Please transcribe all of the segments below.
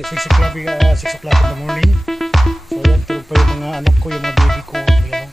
kasi 6 o'clock, uh, 6 o'clock in the morning. So yan, tulog pa yung mga anak ko, yung mga baby ko. Yan,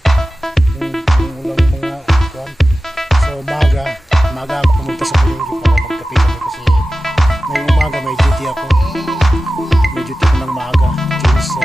yung, yung walang mga kuwan. So umaga, umaga ako pumunta sa palengke para magkape kami kasi ngayong umaga may duty ako. May duty ako ng maaga. Change sa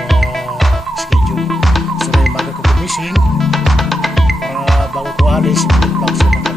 schedule. So ngayong umaga ko gumising para bago ko alis, mag-vlog ng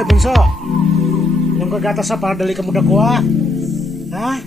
Oh, oy, bunso! Inom ka gatas sa para dali ka muna ko ha? Ha?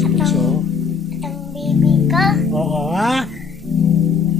Si bunso. Itong baby ko. Oo ha?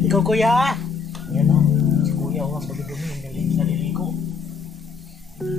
Ikaw kuya? O. Si kuya. Naliligo. naliligo.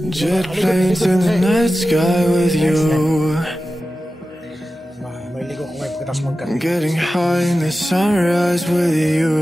Jet planes in the night sky with you. Getting high in the sunrise with you.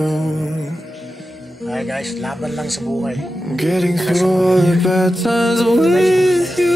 Ay guys, laban lang sa buhay. Getting through all the bad times with you.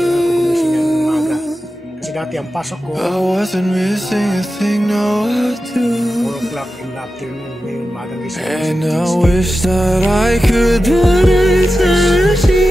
Kasi dati ang pasok ko, I wasn't missing a thing, no, I do. 4 o'clock in the afternoon. Ngayon, umagang gising. And I wish that I could burn eternity.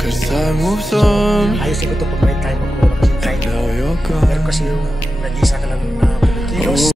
Cause time moves on. Ayos ko ito pag may time ako. Kasing time. Now you're Pero kasi yung nag-isa ka lang na